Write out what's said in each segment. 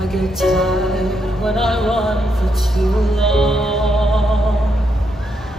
I get tired when I run for too long.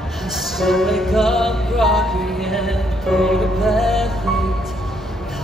I still wake up groggy and go to bed late.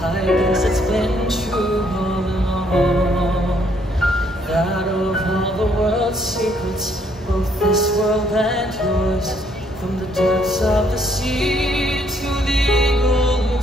I guess it's been true all along that of all the world's secrets, both this world and yours, from the depths of the sea to the eagle who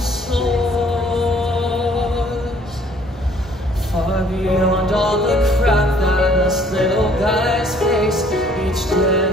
beyond all the crap that us little guys face each day.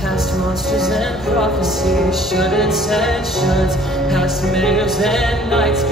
Past monsters and prophecies, shouldn'ts and shoulds, past mayors and nights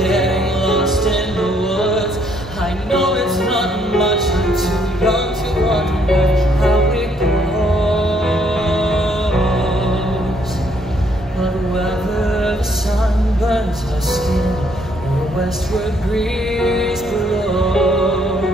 westward breeze blows,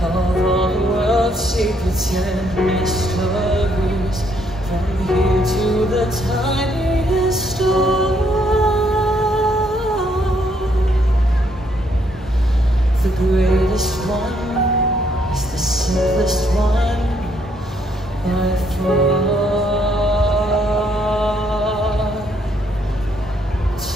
of all the world's secrets and mysteries, from here to the tiniest star. The greatest one is the simplest one by far.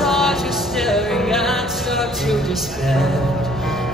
Stars you're staring at start to disband.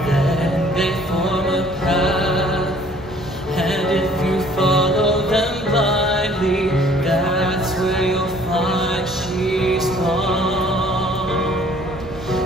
Then they form a path, and if you follow them blindly, that's where you'll find she's gone.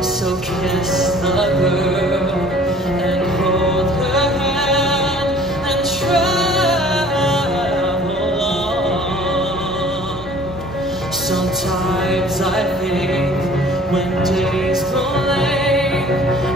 So kiss the girl and hold her hand and on. Sometimes I think when days grow late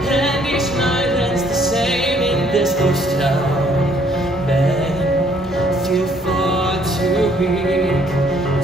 and each night ends the same in this ghost town, men feel far too weak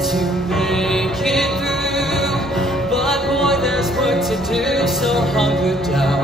to make it through. But boy, there's work to do, so hunker down.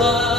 In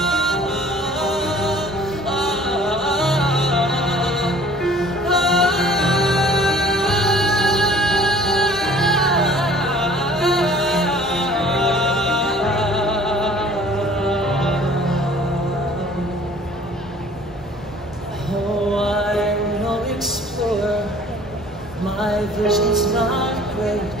My vision's not great.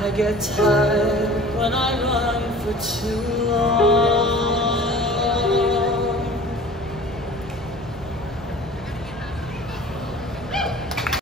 I get tired when I run for too long.